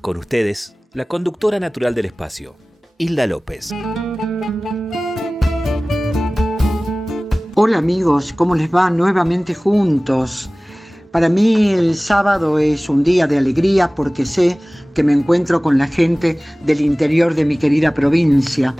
Con ustedes, la conductora natural del espacio, Hilda López. Hola amigos, ¿cómo les va? Nuevamente juntos. Para mí el sábado es un día de alegría porque sé que me encuentro con la gente del interior de mi querida provincia,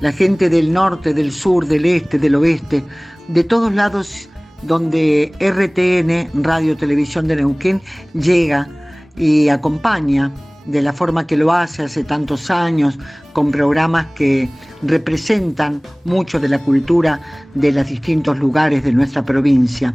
la gente del norte, del sur, del este, del oeste, de todos lados donde RTN, Radio Televisión de Neuquén, llega y acompaña de la forma que lo hace hace tantos años, con programas que representan mucho de la cultura de los distintos lugares de nuestra provincia.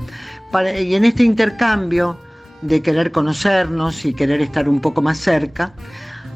Y en este intercambio de querer conocernos y querer estar un poco más cerca,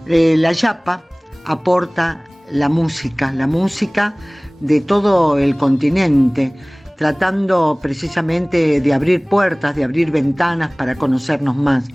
eh, la Yapa aporta la música, la música de todo el continente, tratando precisamente de abrir puertas, de abrir ventanas para conocernos más.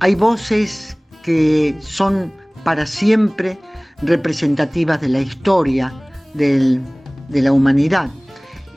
Hay voces que son para siempre representativas de la historia de la humanidad.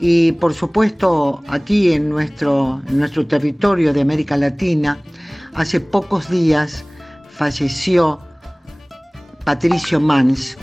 Y por supuesto, aquí en nuestro, nuestro territorio de América Latina, hace pocos días falleció Patricio Mans,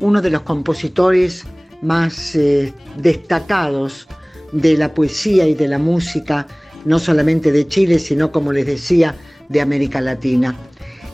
uno de los compositores más eh, destacados de la poesía y de la música, no solamente de Chile, sino como les decía, de América Latina.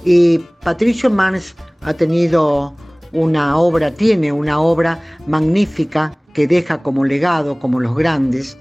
Y Patricio Mans ha tenido una obra, tiene una obra magnífica que deja como legado, como los grandes.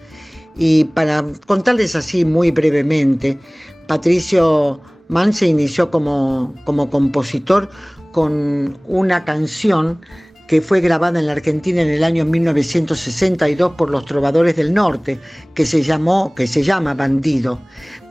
Y para contarles así muy brevemente, Patricio Mans se inició como, como compositor con una canción que fue grabada en la Argentina en el año 1962 por los trovadores del norte, que se llamó, que se llama Bandido,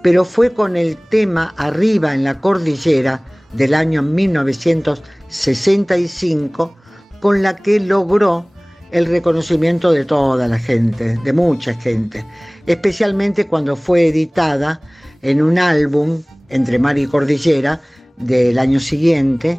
pero fue con el tema Arriba en la cordillera del año 1965 con la que logró el reconocimiento de toda la gente, de mucha gente, especialmente cuando fue editada en un álbum entre Mar y Cordillera del año siguiente,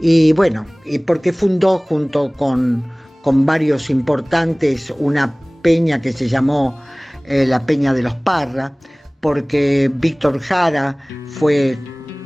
y bueno, porque fundó junto con, con varios importantes una peña que se llamó eh, la Peña de los Parra, porque Víctor Jara fue,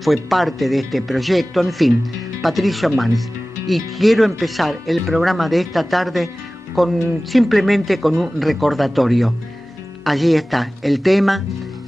fue parte de este proyecto, en fin, Patricio Mans. Y quiero empezar el programa de esta tarde con, simplemente con un recordatorio. Allí está el tema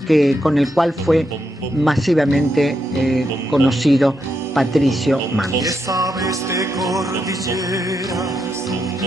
que, con el cual fue masivamente eh, conocido Patricio ¿Qué Mans. sabes de cordilleras?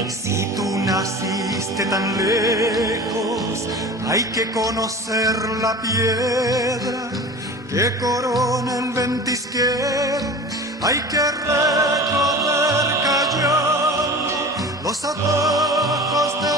Si tú naciste tan lejos, hay que conocer la piedra que corona el ventisquero. Hay que recorrer callando los atajos del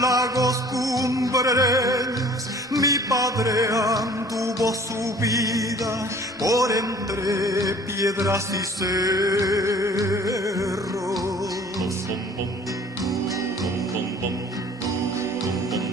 lagos cumbreños. Mi padre anduvo su vida por entre piedras y cerros.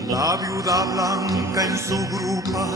La viuda blanca en su grupa,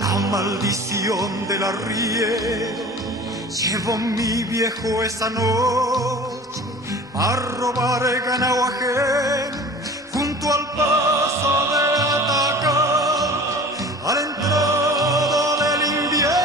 la maldición del arriero. Llevó mi viejo esa noche a robar el al paso de Atacama a la del invierno.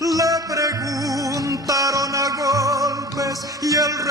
Le pregunto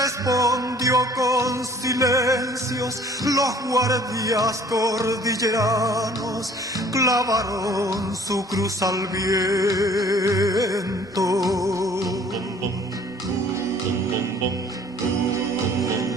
respondió con silencios. Los guardias cordilleranos clavaron su cruz al viento.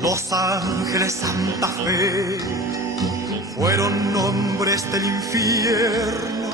Los ángeles Santa Fe fueron nombres del infierno.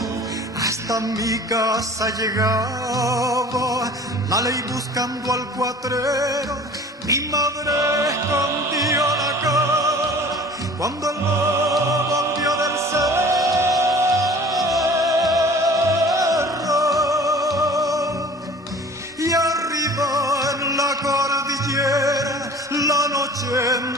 Hasta mi casa llegaba la ley buscando al cuatrero. Mi madre escondió la cara cuando el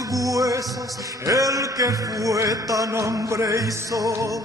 huesos. El que fue tan hombre y solo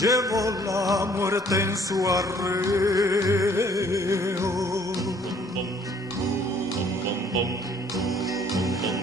llevó la muerte en su arreo.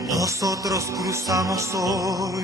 Nosotros cruzamos hoy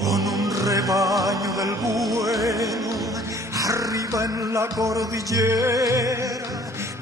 con un rebaño del bueno, arriba en la cordillera.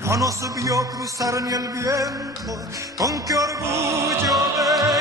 No nos vio cruzar ni el viento, con qué orgullo de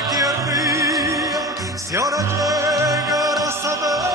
si ahora llegara a saberlo.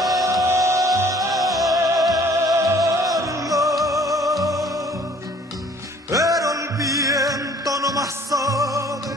Pero el viento no más sabe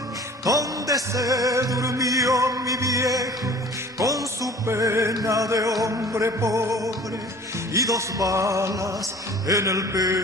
dónde se durmió mi viejo con su pena de hombre pobre y dos balas en el pecho.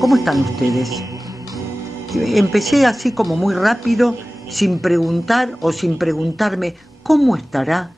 ¿Cómo están ustedes? Empecé así como muy rápido, sin preguntar o sin preguntarme cómo estará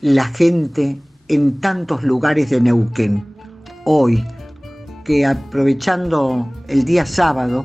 la gente en tantos lugares de Neuquén. Hoy, que aprovechando el día sábado,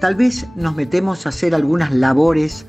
tal vez nos metemos a hacer algunas labores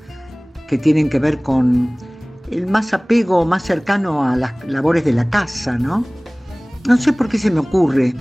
que tienen que ver con el más apego más cercano a las labores de la casa, ¿no? No sé por qué se me ocurre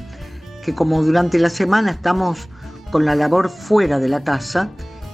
que como durante la semana estamos con la labor fuera de la casa,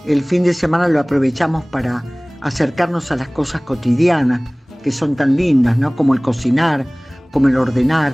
el fin de semana lo aprovechamos para acercarnos a las cosas cotidianas, que son tan lindas, ¿no? Como el cocinar, como el ordenar,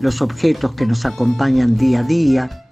los objetos que nos acompañan día a día.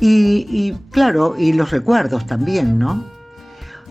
Y, y, claro, y los recuerdos también, ¿no?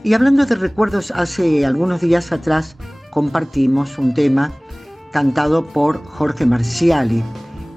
Y hablando de recuerdos, hace algunos días atrás compartimos un tema cantado por Jorge Marciali,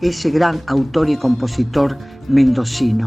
ese gran autor y compositor mendocino.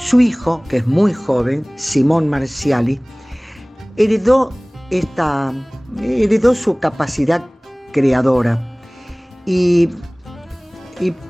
Su hijo, que es muy joven, Simón Marciali, heredó, esta, heredó su capacidad creadora y,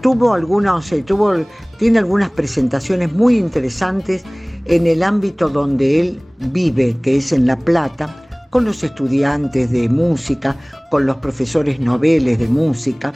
tuvo algunos, tuvo, tiene algunas presentaciones muy interesantes en el ámbito donde él vive, que es en La Plata, con los estudiantes de música, con los profesores noveles de música.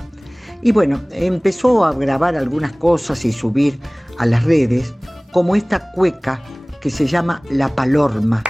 Y bueno, empezó a grabar algunas cosas y subir a las redes, como esta cueca que se llama La Palorma,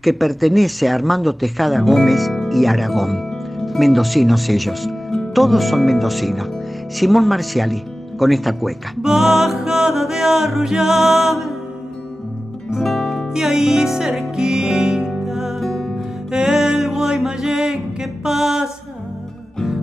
que pertenece a Armando Tejada Gómez y Aragón. Mendocinos ellos, todos son mendocinos. Simón Marciali, con esta cueca. Bajada de Arroyave y ahí cerquita el Guaymallén que pasa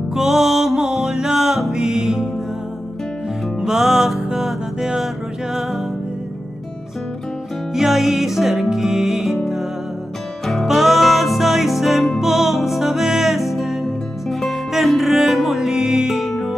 como la vida, bajada de arroyaves ahí cerquita. Pasa y se emposa a veces en remolino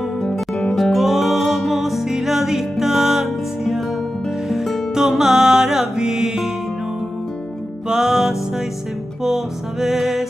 como si la distancia tomara vino, pasa y se emposa a veces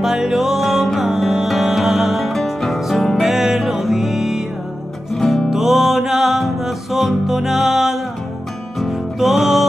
palomas, su melodía, tonadas son tonadas, toda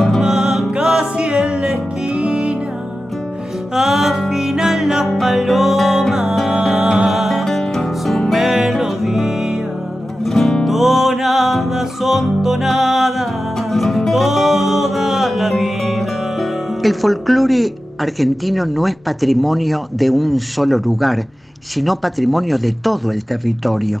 El folclore argentino no es patrimonio de un solo lugar, sino patrimonio de todo el territorio,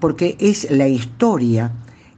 porque es la historia,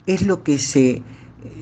es lo que se,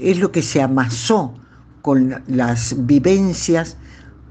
es lo que se amasó con las vivencias,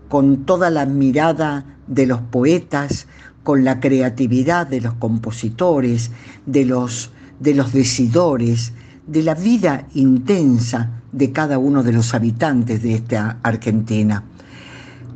con toda la mirada de los poetas, con la creatividad de los compositores, de los, de los decidores, de la vida intensa de cada uno de los habitantes de esta Argentina.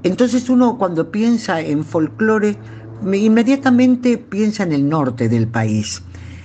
Entonces uno cuando piensa en folclore, inmediatamente piensa en el norte del país.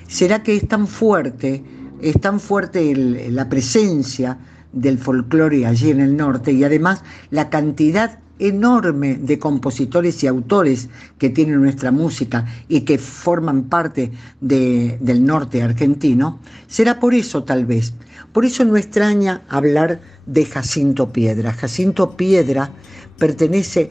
¿Será que es tan fuerte, es tan fuerte la presencia del folclore allí en el norte y además la cantidad enorme de compositores y autores que tiene nuestra música y que forman parte del norte argentino, será por eso tal vez. Por eso no extraña hablar de Jacinto Piedra. Jacinto Piedra pertenece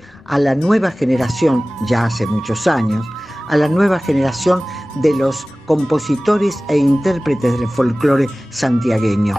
a la nueva generación, ya hace muchos años, a la nueva generación de los compositores e intérpretes del folclore santiagueño.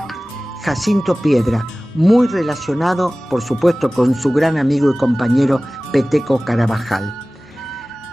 Jacinto Piedra, muy relacionado, por supuesto, con su gran amigo y compañero Peteco Carabajal.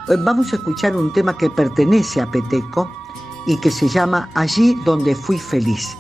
Eh, vamos a escuchar un tema que pertenece a Peteco y que se llama Allí donde fui feliz,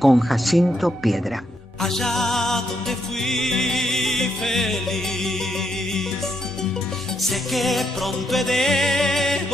con Jacinto Piedra. Allá donde fui feliz, sé que pronto he de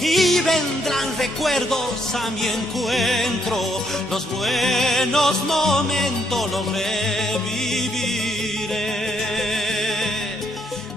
y vendrán recuerdos a mi encuentro, los buenos momentos los reviviré.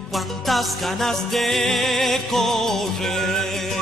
Cuántas ganas de correr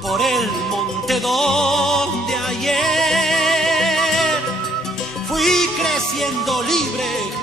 por el monte donde ayer fui creciendo libre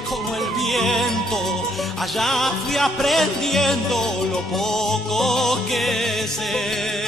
Allá fui aprendiendo lo poco que sé.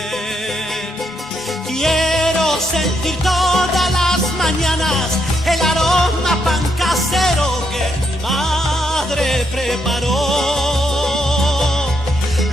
Quiero sentir todas las mañanas el aroma pan casero que mi madre preparó.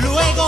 Luego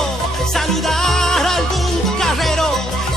saludar a algún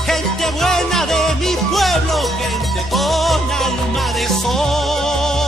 gente buena de mi pueblo, gente con alma de sol.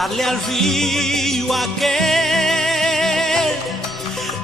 Contarle al río aquel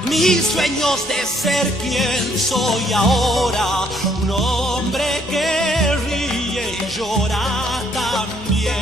mis sueños de ser quien soy ahora, un hombre que ríe y llora también.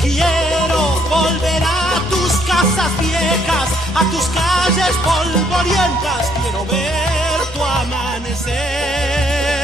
Quiero volver a tus casas viejas, a tus calles polvorientas, quiero ver tu amanecer.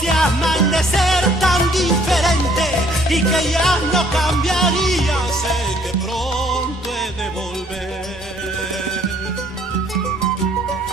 Ese amanecer tan diferente y que ya no cambiaría, sé que pronto he de volver.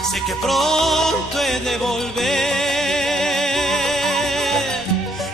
Sé que pronto he de volver.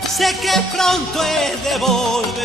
Sé que pronto he de volver.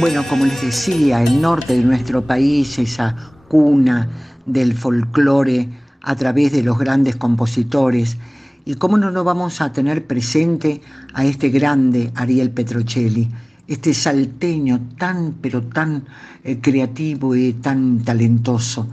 Bueno, como les decía, el norte de nuestro país, esa cuna del folclore a través de los grandes compositores. ¿Y cómo no nos vamos a tener presente a este grande Ariel Petrocelli, este salteño tan, pero tan eh, creativo y tan talentoso?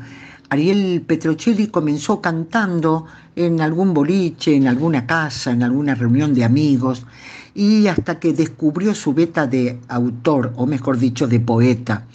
Ariel Petrocelli comenzó cantando en algún boliche, en alguna casa, en alguna reunión de amigos, y hasta que descubrió su beta de autor, o mejor dicho, de poeta.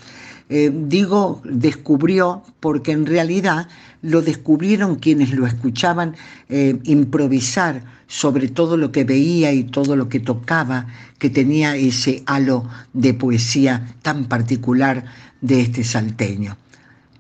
Eh, digo descubrió porque en realidad lo descubrieron quienes lo escuchaban eh, improvisar sobre todo lo que veía y todo lo que tocaba, que tenía ese halo de poesía tan particular de este salteño.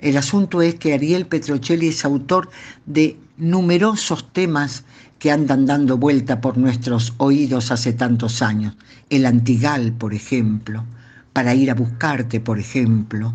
El asunto es que Ariel Petrocelli es autor de numerosos temas que andan dando vuelta por nuestros oídos hace tantos años. El Antigal, por ejemplo, para ir a buscarte, por ejemplo.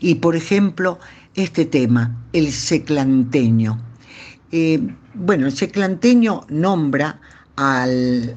Y, por ejemplo, este tema, el seclanteño. Eh, bueno, el seclanteño nombra al,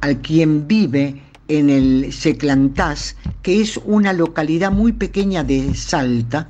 al quien vive en el Seclantás, que es una localidad muy pequeña de Salta,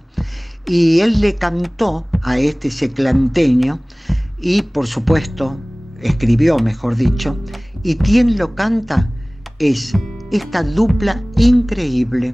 y él le cantó a este seclanteño y por supuesto escribió, mejor dicho, y quien lo canta es esta dupla increíble,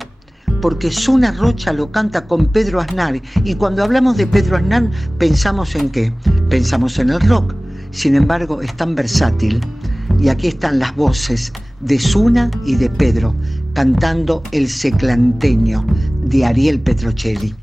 porque Zuna Rocha lo canta con Pedro Aznar, y cuando hablamos de Pedro Aznar pensamos en qué? Pensamos en el rock, sin embargo es tan versátil, y aquí están las voces de Zuna y de Pedro, cantando El Seclanteño de Ariel Petrocelli.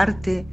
Arte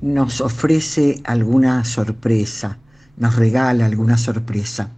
nos ofrece alguna sorpresa, nos regala alguna sorpresa.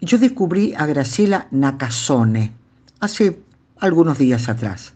Yo descubrí a Graciela Nakasone hace algunos días atrás.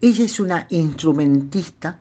Ella es una instrumentista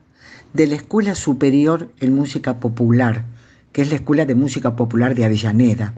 de la Escuela Superior en Música Popular, que es la Escuela de Música Popular de Avellaneda,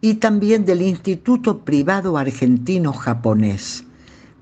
y también del Instituto Privado Argentino Japonés,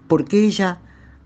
porque ella,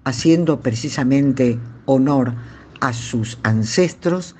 haciendo precisamente honor a sus ancestros,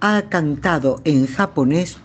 ha cantado en japonés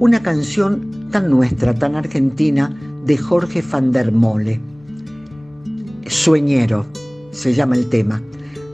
una canción tan nuestra, tan argentina, de Jorge van der Mole. Sueñero se llama el tema.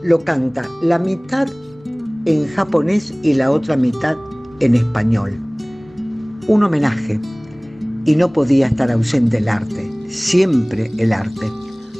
Lo canta la mitad en japonés y la otra mitad en español. Un homenaje. Y no podía estar ausente el arte, siempre el arte.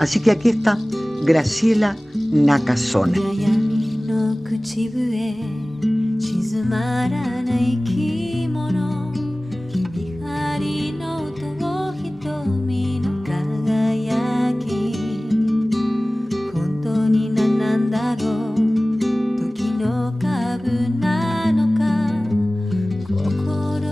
Así que aquí está Graciela Nakasone. 口笛静まら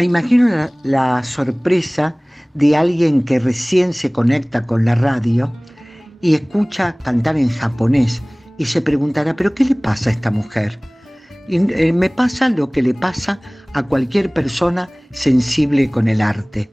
Me imagino la, sorpresa de alguien que recién se conecta con la radio y escucha cantar en japonés y se preguntará, ¿pero qué le pasa a esta mujer? Eh, me pasa lo que le pasa a cualquier persona sensible con el arte.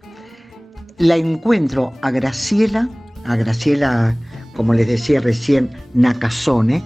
La encuentro a Graciela, a Graciela, como les decía recién, Nakasone,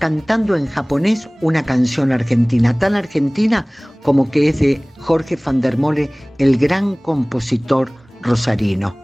cantando en japonés una canción argentina, tan argentina como que es de Jorge van der Mole, el gran compositor rosarino.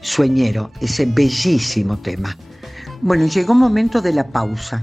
Sueñero, ese bellísimo tema. Bueno, llegó un momento de la pausa,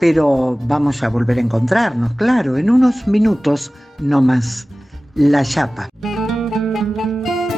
pero vamos a volver a encontrarnos, claro, en unos minutos no más. La chapa.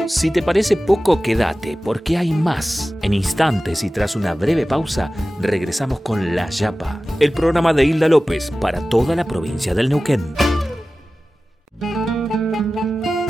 Si te parece poco, quédate, porque hay más. En instantes y tras una breve pausa, regresamos con La Yapa, el programa de Hilda López para toda la provincia del Neuquén.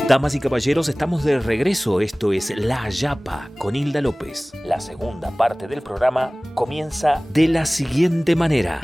Damas y caballeros, estamos de regreso. Esto es La Yapa con Hilda López. La segunda parte del programa comienza de la siguiente manera.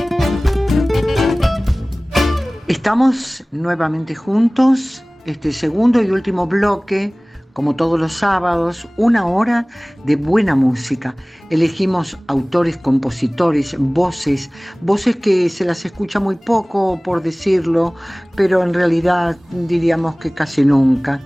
Estamos nuevamente juntos, este segundo y último bloque, como todos los sábados, una hora de buena música. Elegimos autores, compositores, voces, voces que se las escucha muy poco, por decirlo, pero en realidad diríamos que casi nunca.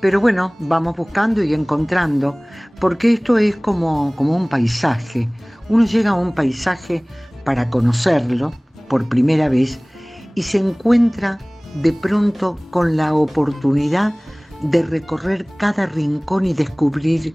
Pero bueno, vamos buscando y encontrando, porque esto es como, como un paisaje. Uno llega a un paisaje para conocerlo por primera vez y se encuentra de pronto con la oportunidad de recorrer cada rincón y descubrir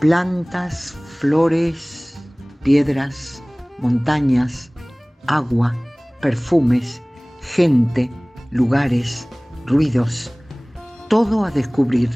plantas, flores, piedras, montañas, agua, perfumes, gente, lugares, ruidos, todo a descubrir.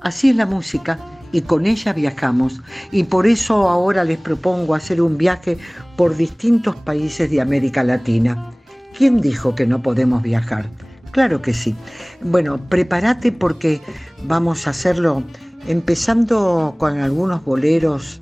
Así es la música y con ella viajamos y por eso ahora les propongo hacer un viaje por distintos países de América Latina. ¿Quién dijo que no podemos viajar? Claro que sí. Bueno, prepárate porque vamos a hacerlo empezando con algunos boleros.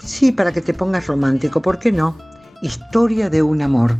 Sí, para que te pongas romántico, ¿por qué no? Historia de un amor.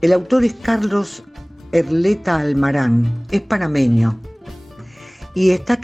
El autor es Carlos Erleta Almarán, es panameño. Y está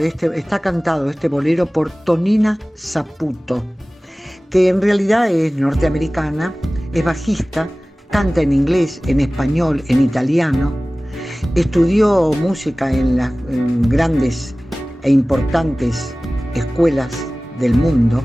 este, está cantado este bolero por Tonina Zaputo, que en realidad es norteamericana, es bajista, canta en inglés, en español, en italiano, estudió música en las grandes e importantes escuelas del mundo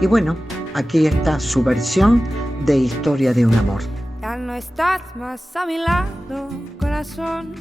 y bueno, aquí está su versión de Historia de un amor. Ya no estás más a mi lado, corazón.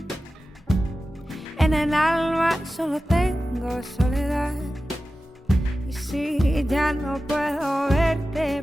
En el alma solo tengo soledad. Y si ya no puedo verte,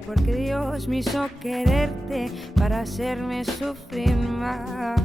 porque Dios me hizo quererte para hacerme sufrir más.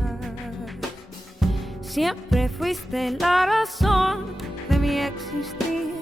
Siempre fuiste la razón de mi existir.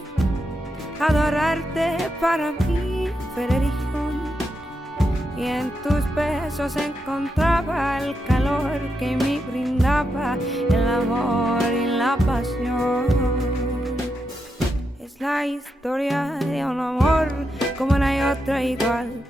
Adorarte para mí fue religión. Y en tus besos encontraba el calor que me brindaba el amor y la pasión. La historia de un amor como no hay otra igual,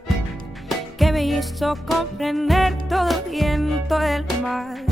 que me hizo comprender todo el viento del mal,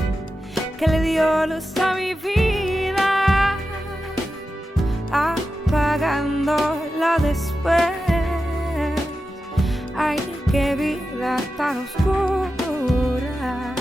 que le dio luz a mi vida, apagándola después. Ay, qué vida tan oscura,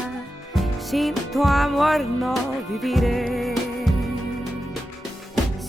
sin tu amor no viviré.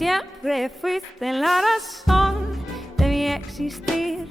Siempre fuiste la razón de mi existir.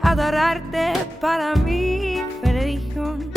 Adorarte para mí fue religión.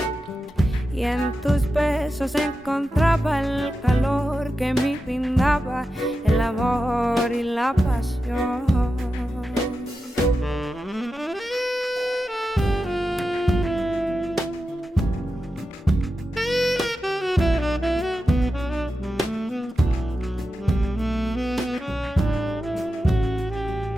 Y en tus besos encontraba el calor que me brindaba el amor y la pasión.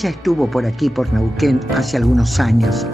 Ella estuvo por aquí, por Neuquén, hace algunos años.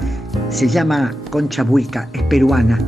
Se llama Concha Buica, es peruana.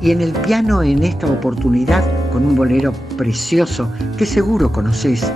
Y en el piano en esta oportunidad, con un bolero precioso que seguro conoces.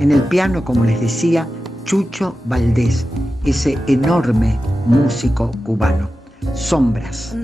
En el piano, como les decía, Chucho Valdés, ese enorme músico cubano. Sombras.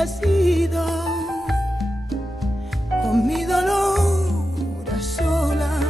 Tú te hayas ido, con mi dolor a solas,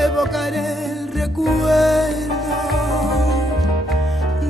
evocaré el recuerdo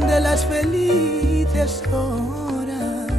de las felices horas.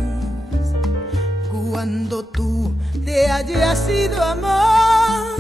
Cuando tú te hayas ido, amor,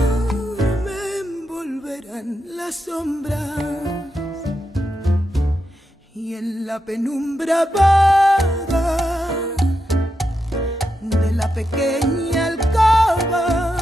me envolverán las sombras y en la penumbra vaga de la pequeña alcoba,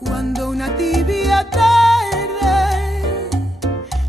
cuando una tibia tarde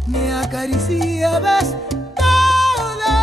me acariciabas toda,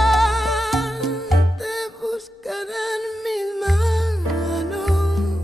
te buscarán mis manos,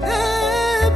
te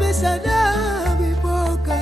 besará mi boca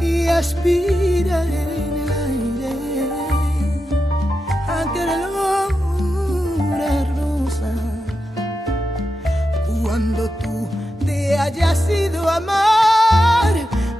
y aspiraré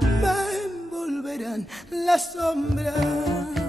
me envolverán las sombras.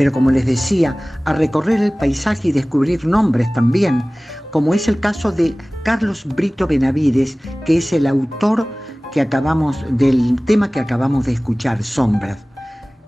Pero como les decía, a recorrer el paisaje y descubrir nombres también, como es el caso de Carlos Brito Benavides, que es el autor que acabamos del tema que acabamos de escuchar, Sombras,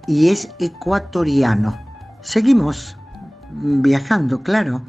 y es ecuatoriano. Seguimos viajando, claro.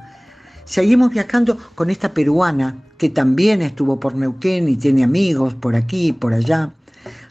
Seguimos viajando con esta peruana que también estuvo por Neuquén y tiene amigos por aquí y por allá.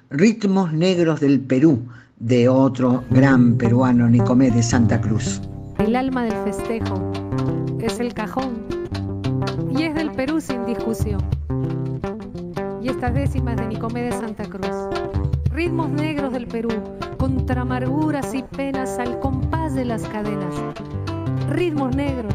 Ritmos Negros del Perú, de otro gran peruano, Nicomé de Santa Cruz. El alma del festejo es el cajón y es del Perú sin discusión. Y estas décimas de Nicomé de Santa Cruz ritmos negros del Perú, contra amarguras y penas al compás de las cadenas. Ritmos negros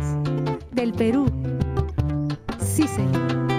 del Perú. Sí, señor.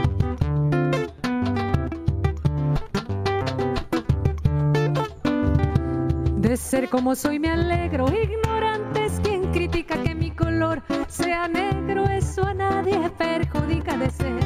Ser como soy me alegro, ignorante es quien critica que mi color sea negro, eso a nadie perjudica de ser.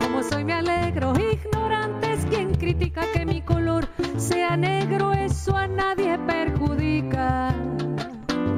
Como soy me alegro, ignorante es quien critica que mi color sea negro, eso a nadie perjudica.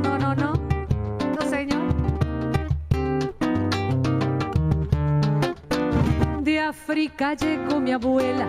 No, no, no, no señor. De África llegó mi abuela,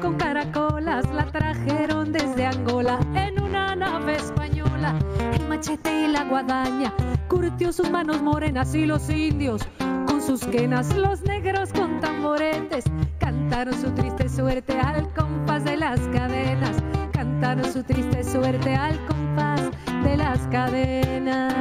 con caracolas, la trajeron desde Angola en una nave española. El machete y la guadaña curtió sus manos morenas y los indios con sus quenas, los negros con tamboretes cantaron su triste suerte al compás de las cadenas. Cantaron su triste suerte al compás de las cadenas.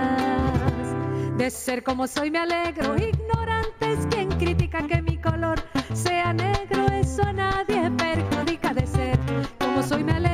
De ser como soy me alegro, ignorante es quien critica que mi color sea negro, eso a nadie perjudica de ser. Como soy me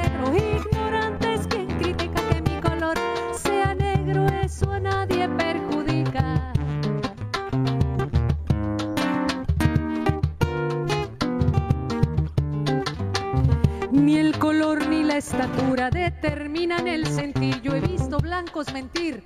la estatura determinan el sentir. Yo he visto blancos mentir,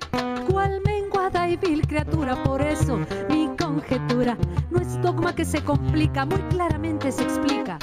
cual menguada y vil criatura. Por eso mi conjetura no es dogma que se complica, muy claramente se explica.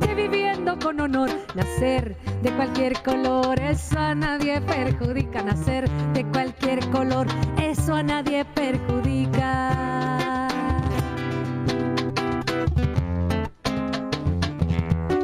Que viviendo con honor, nacer de cualquier color, eso a nadie perjudica. Nacer de cualquier color, eso a nadie perjudica.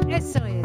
Eso es.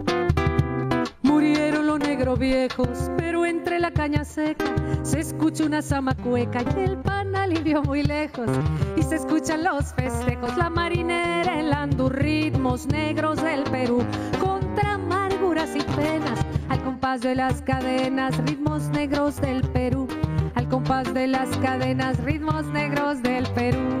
Pero entre la caña seca se escucha una zamacueca y el panal vivió muy lejos. Y se escuchan los festejos, la marinera helando ritmos negros del Perú contra amarguras y penas. Al compás de las cadenas, ritmos negros del Perú. Al compás de las cadenas, ritmos negros del Perú.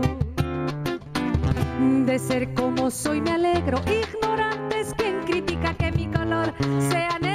De ser como soy me alegro, ignorante es quien critica que mi color sea negro,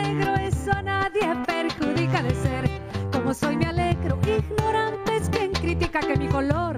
eso a nadie perjudica de ser. Como soy me alegro, ignorante es quien critica que mi color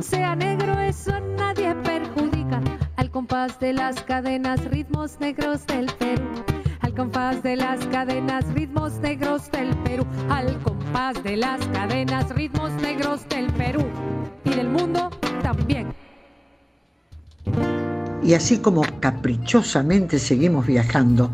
sea negro, eso a nadie perjudica. Al compás de las cadenas, ritmos negros del Perú. Al compás de las cadenas, ritmos negros del Perú. Al compás de las cadenas, ritmos negros del Perú. Y del mundo también. Y así como caprichosamente seguimos viajando,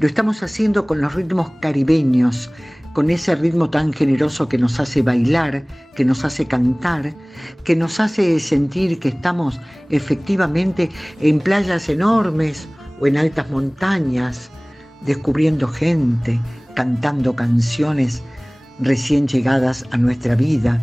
lo estamos haciendo con los ritmos caribeños, con ese ritmo tan generoso que nos hace bailar, que nos hace cantar, que nos hace sentir que estamos efectivamente en playas enormes o en altas montañas, descubriendo gente, cantando canciones recién llegadas a nuestra vida.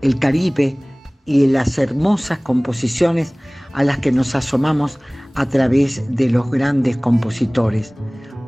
El Caribe y las hermosas composiciones a las que nos asomamos a través de los grandes compositores,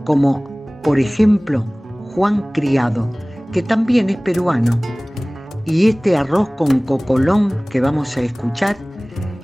como por ejemplo Juan Criado, que también es peruano. Y este arroz con cocolón que vamos a escuchar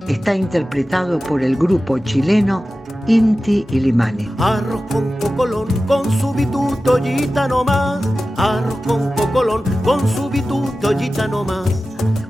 está interpretado por el grupo chileno Inti y Limane. Arroz con cocolón, con su bituto ollita nomás. Arroz con cocolón, con su bituto ollita nomás.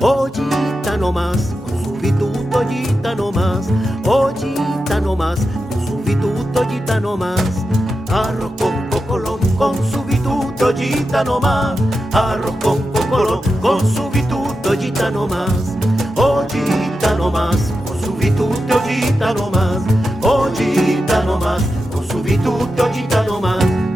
Ollita nomás, con su bituto ollita nomás. Ollita nomás, con su bituto ollita nomás. Arroz con cocolón, con su bituto ollita nomás. Arroz con cocolón, con su bituto ollita nomás. Ollita nomás, con su bituto ollita nomás. Ollita nomás, con su bituto ollita nomás.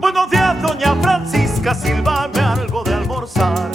Buenos días, doña Francisca, sírvame algo de almorzar.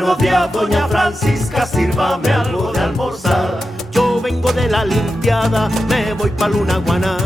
Buenos días, doña Francisca, sírvame algo de almorzar. Yo vengo de la limpiada, me voy pa' Luna Guaná.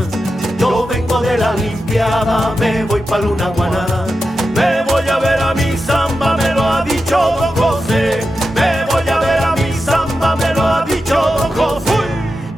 Yo vengo de la limpiada, me voy pa' Luna Guaná. Me voy a ver a mi samba, me lo ha dicho don José. Me voy a ver a mi samba, me lo ha dicho don José.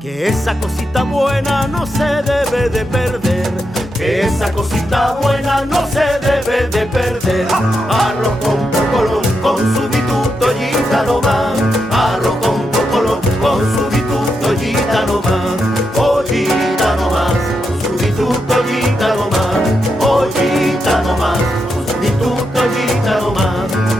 Que esa cosita buena no se debe de perder. Que esa cosita buena no se debe de perder. Arroz con cocolón, con su bituto gitano más, arroz con cocolón, con su bituto gitano más,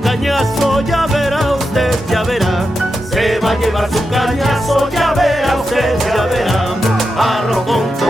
cañazo, ya verá usted, ya verá. Se va a llevar su cañazo, ya verá usted, ya verá. Arroz con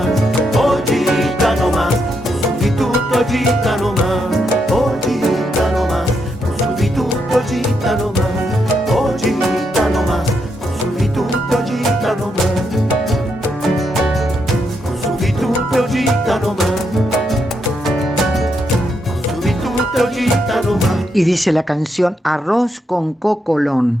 Y dice la canción Arroz con cocolón.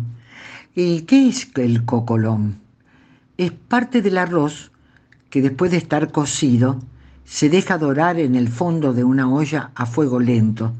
¿Y qué es el cocolón? Es parte del arroz que después de estar cocido se deja dorar en el fondo de una olla a fuego lento.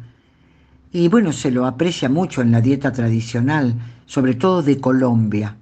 Y bueno, se lo aprecia mucho en la dieta tradicional, sobre todo de Colombia.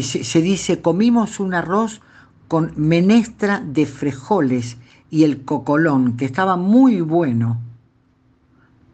Se dice, comimos un arroz con menestra de frijoles y el cocolón, que estaba muy bueno.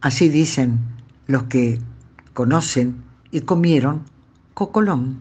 Así dicen los que conocen y comieron cocolón.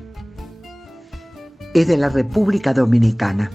es de la República Dominicana.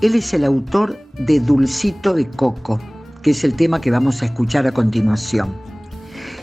Él es el autor de Dulcito de Coco, que es el tema que vamos a escuchar a continuación.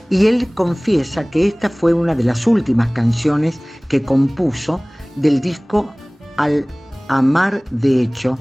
Y él confiesa que esta fue una de las últimas canciones que compuso del disco Al Amar de Hecho.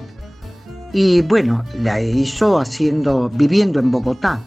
Y bueno, la hizo haciendo, viviendo en Bogotá.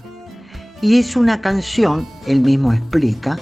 Y es una canción, él mismo explica,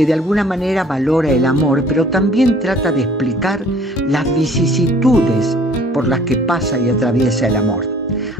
que de alguna manera valora el amor, pero también trata de explicar las vicisitudes por las que pasa y atraviesa el amor.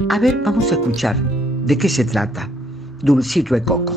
A ver, vamos a escuchar de qué se trata. Dulcito de coco.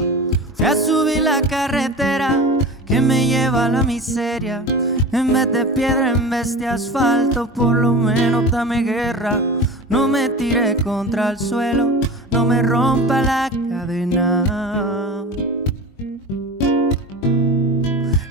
Ya subí la carretera que me lleva a la miseria. En vez de piedra, en vez de asfalto, por lo menos dame guerra. No me tire contra el suelo, no me rompa la cadena.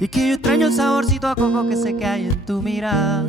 Que yo extraño el saborcito a coco que sé que hay en tu mirada.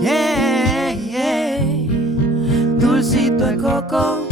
Yeah, yeah. Dulcito de coco.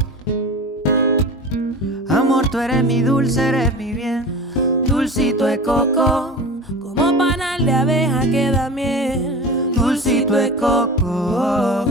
Amor, tú eres mi dulce, eres mi bien. Dulcito de coco. Como panal de abeja que da miel. Dulcito de coco.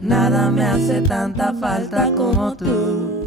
Nada me hace tanta falta como tú.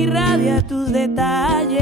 Ven y radia tus detalles.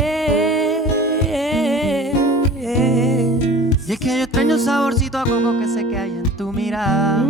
Y es que yo extraño el saborcito a coco que sé que hay en tu mirada.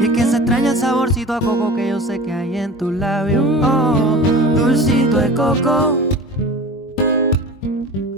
Y es que se extraña el saborcito a coco que yo sé que hay en tus labios. Oh, dulcito de coco.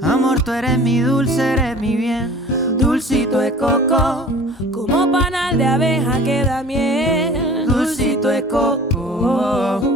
Amor, tú eres mi dulce, eres mi bien. Dulcito de coco. Como panal de abeja que da miel. Dulcito de coco.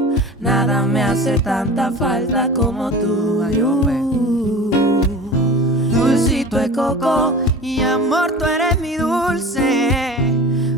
Me hace tanta falta como tú. Dulcito de coco. Y amor, tú eres mi dulce.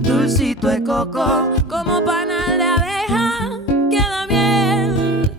Dulcito de coco. Como panal de abeja que da miel.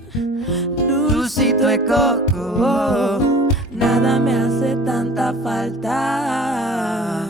Dulcito de coco. Nada me hace tanta falta.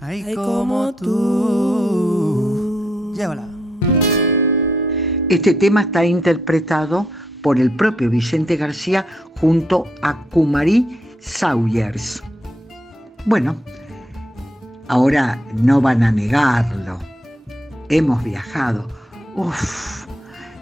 Ay, como tú. Llévala. Este tema está interpretado por el propio Vicente García junto a Kumari Sawyers. Bueno, ahora no van a negarlo. Hemos viajado. Uf,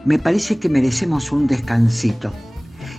me parece que merecemos un descansito.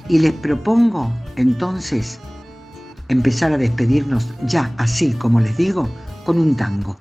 Y les propongo entonces empezar a despedirnos ya así como les digo, con un tango.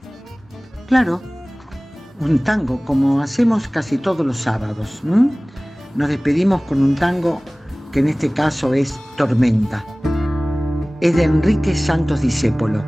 Claro, un tango como hacemos casi todos los sábados. Nos despedimos con un tango que en este caso es Tormenta. Es de Enrique Santos Discépolo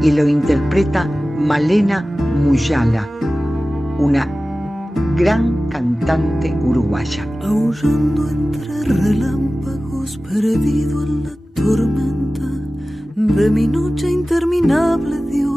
y lo interpreta Malena Muyala, una gran cantante uruguaya. aullando entre relámpagos, perdido en la tormenta de mi noche interminable, Dios,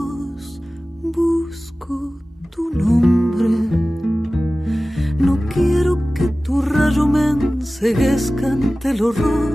No quiero que tu rayo me enceguezca ante el horror,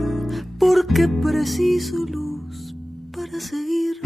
porque preciso luz para seguir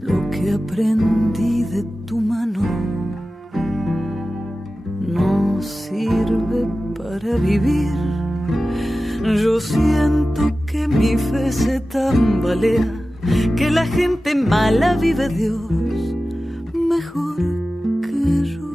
lo que aprendí de tu mano. No sirve para vivir. Yo siento que mi fe se tambalea, que la gente mala vive Dios mejor que yo.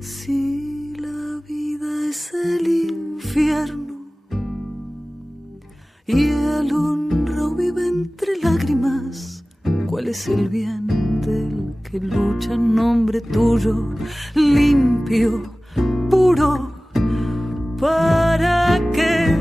Si la vida es el infierno y el honro vive entre lágrimas, ¿cuál es el bien del que lucha en nombre tuyo, limpio, puro? ¿Para qué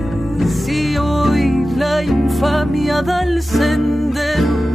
si hoy la infamia da el sendero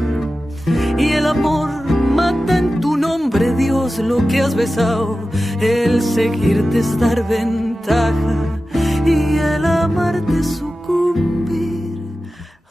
y el amor mata en tu nombre, Dios, lo que has besado? El seguirte es dar ventaja y el amarte sucumbir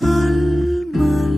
al mal.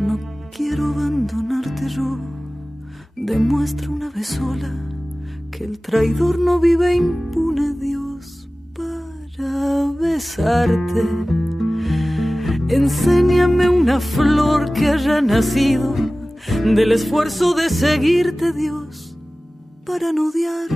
No quiero abandonarte yo. Demuestra una vez sola que el traidor no vive impune, Enséñame una flor que haya nacido del esfuerzo de seguirte, Dios, para no odiar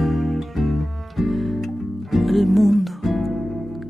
al mundo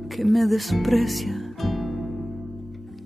que me desprecia.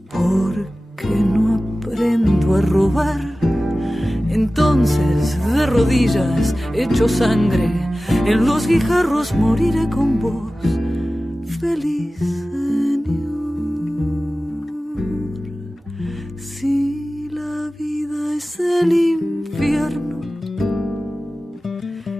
Porque no aprendo a robar. Entonces, de rodillas, hecho sangre, en los guijarros moriré con vos, feliz es el infierno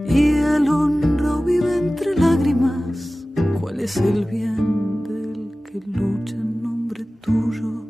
y el honrado vive entre lágrimas. ¿Cuál es el bien del que lucha en nombre tuyo,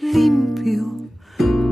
limpio,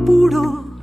puro?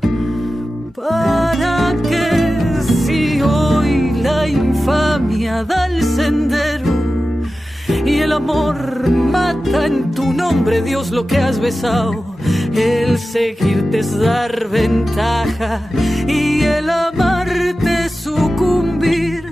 Para que si hoy la infamia da el sendero y el amor mata en tu nombre, Dios, lo que has besado el seguirte es dar ventaja y el amarte sucumbir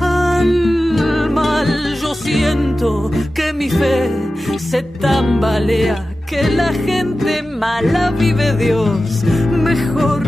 al mal. Yo siento que mi fe se tambalea, que la gente mala vive Dios mejor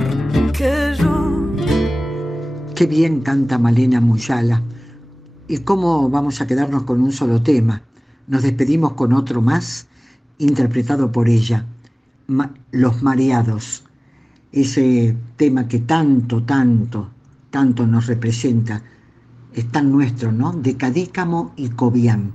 que yo. Qué bien canta Malena Muyala. ¿Y cómo vamos a quedarnos con un solo tema? Nos despedimos con otro más, interpretado por ella, Los Mareados, ese tema que tanto, tanto, tanto nos representa, es tan nuestro, ¿no? De Cadícamo y Cobián,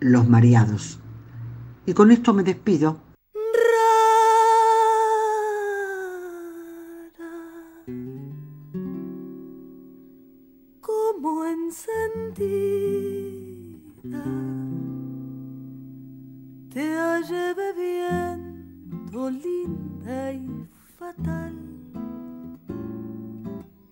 Los Mareados. Y con esto me despido.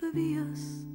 Bebías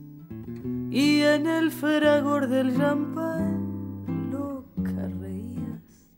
y en el fragor del champán loca reías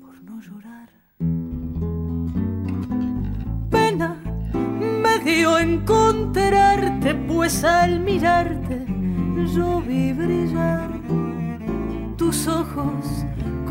por no llorar. Pena me dio encontrarte, pues al mirarte yo vi brillar tus ojos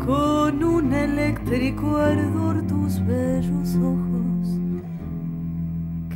con un eléctrico ardor, tus bellos ojos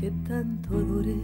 que tanto adoré.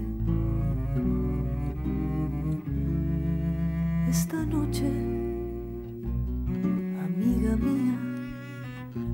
Esta noche, amiga mía,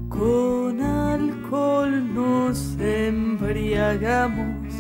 con alcohol nos embriagamos.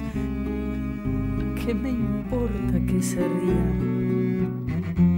¿Qué me importa que se rían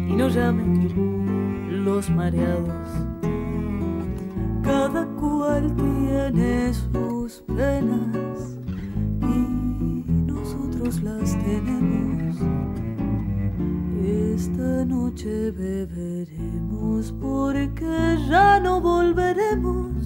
y no llamen los mareados? Cada cual tiene sus penas nosotros las tenemos. Esta noche beberemos porque ya no volveremos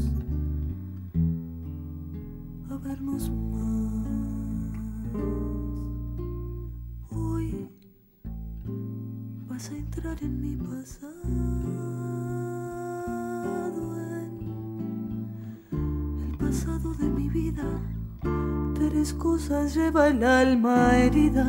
Tres cosas lleva el alma herida.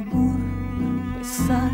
Amor, pesar,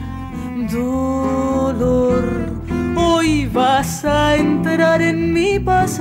dolor. Hoy vas a entrar en mi pasado.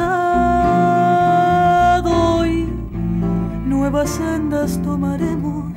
Hoy nuevas sendas tomaremos.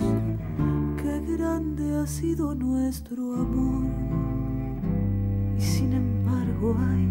Qué grande ha sido nuestro amor. Y sin embargo, ay,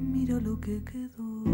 mira lo que quedó.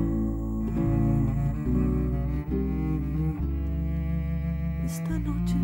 Noche,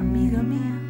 amiga mía,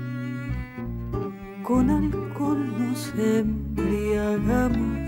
con alcohol nos embriagamos.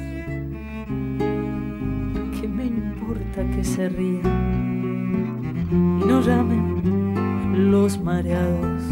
¿Qué me importa que se rían y no llamen los mareados?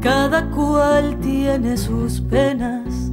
Cada cual tiene sus penas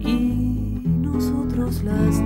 y nosotros las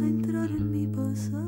a entrar en mi pasado,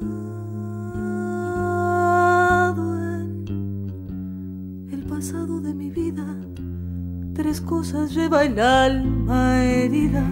en el pasado de mi vida. Tres cosas lleva el alma herida: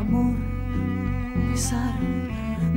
amor, pesar,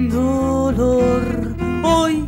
dolor. Hoy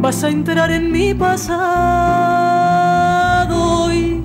vas a entrar en mi pasado. Hoy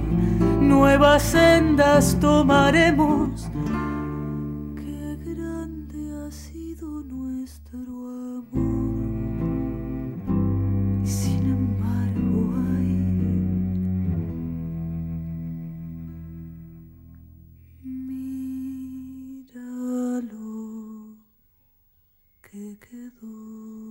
nuevas sendas tomaremos.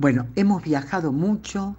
Bueno, hemos viajado mucho,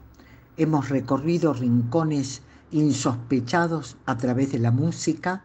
hemos recorrido rincones insospechados a través de la música,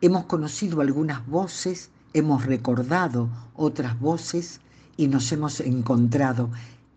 hemos conocido algunas voces, hemos recordado otras voces y nos hemos encontrado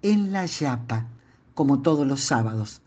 en la Yapa, como todos los sábados.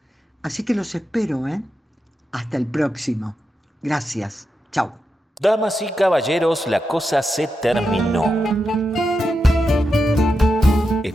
Así que los espero, ¿eh? Hasta el próximo. Gracias. Chao. Damas y caballeros, la cosa se terminó.